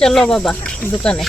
চলো বাবা, দোকানে।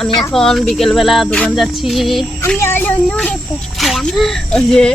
আমি এখন বিকেলবেলা দোকান যাচ্ছি। যে,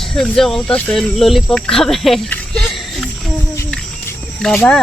সূর্য বলতেছে ললিপপ খাবে। বাবা,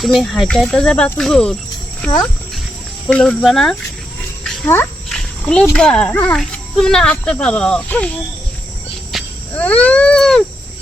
তুমি হাইটা হাইটা যাবা হ্যাঁ কুলে উঠবা না? কুলে উঠবা? তুমি না হাঁটতে পারো।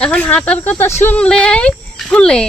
এখন হাঁটার কথা শুনলেই কুলে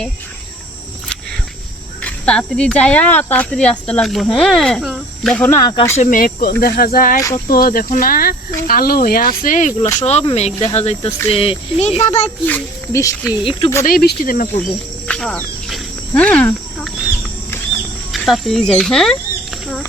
তাড়াতাড়ি যায়া তাড়াতাড়ি আসতে লাগবো হ্যাঁ? হ্যাঁ। দেখো না আকাশে মেঘ দেখা যায় কত দেখো না কালো হয়ে আছে এগুলো সব মেঘ দেখা যাইতেছে। বৃষ্টি একটু পরেই বৃষ্টি নেমে পড়ব। হ্যাঁ। হুম? তাড়াতাড়ি যাই হ্যাঁ? হ্যাঁ।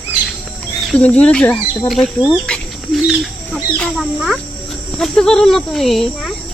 তুমি জোরে জোরে হাঁটতে পারবে একটু। হাঁটতে পারো না তুমি?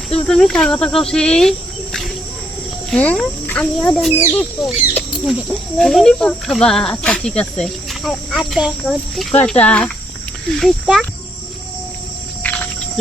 তুমি তো মিথ্যা কথা সেই।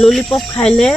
ললিপপ খাইলে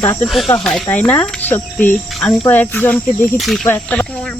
দাঁতে পোকা হয়, তাই না? সত্যি। আমি কয়েকজনকে দেখেছি, কয়েকটা খেলাম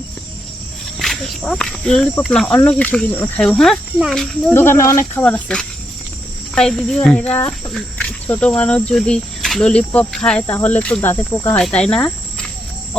ললিপপ না, অন্য কিছু খাইবো হ্যাঁ? দোকানে অনেক খাবার আছে। তাই দিদি ভাইরা, ছোট মানুষ যদি ললিপপ খায়, তাহলে তো দাঁতে পোকা হয়, তাই না?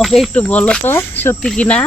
ওকে একটু বলো তো সত্যি কিনা?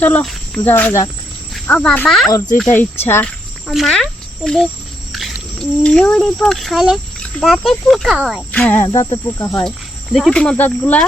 চলো যাওয়া যাক। ও বাবা। ওর যেটা ইচ্ছা। এদের নুরে পোক খেলে দাঁতে পোকা হয়। হ্যাঁ দাঁতে পোকা হয়। দেখি তোমার দাঁতগুলা।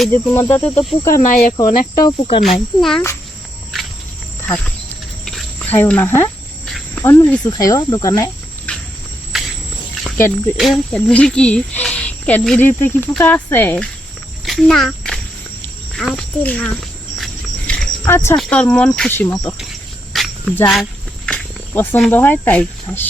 এই যে তোমার দাঁতে তো পোকা নাই এখন একটাও পোকা নাই। না। থাক খাইও না হ্যাঁ? অন্য কিছু খাইও দোকানে। ক্যাডবেরি ক্যাডবেরি কি? ক্যাডবেরিতে কি পোকা আছে? না। আছে না। আচ্ছা তোর মন খুশি মতো। যা পছন্দ হয় তাই খাস।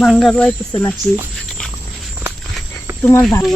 ভাঙ্গার বাইতেছে নাকি? তোমার ভাই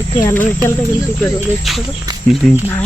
একে আলো একালটা কিন্তু করে? দেখছ? না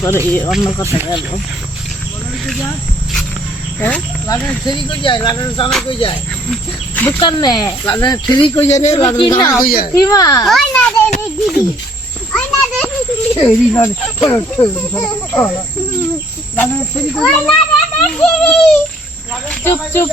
করে অন্য কথা গেল দোকান দিদি। চুপ চুপ।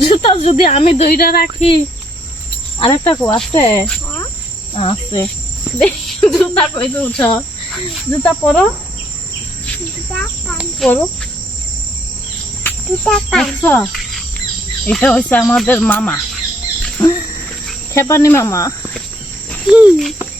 জুতা যদি আমি দইটা রাখি আরেকটা কো আছে? হ্যাঁ? আছে। জুতা কই তুলছ জুতা পরো দুটা কান পরো দুটা কান দেখছ এটা হচ্ছে আমাদের মামা। খেপানি মামা।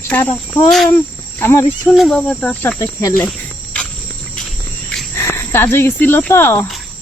সারাক্ষণ আমার শুনে সাথে খেলে। কাজে গেছিল তো,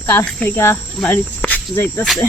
কাজ থেকে বাড়ি যাইতেছে।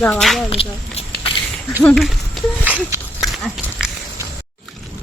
যাওয়া যাবে যাও।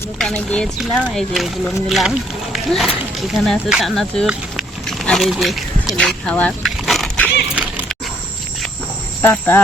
দোকানে গিয়েছিলাম, এই যে এগুলো নিলাম। এখানে আছে চানাচুর আর এই যে ছেলের খাবার। টাটা।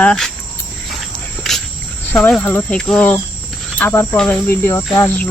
সবাই ভালো থেকো। আবার পরের ভিডিওতে আসব।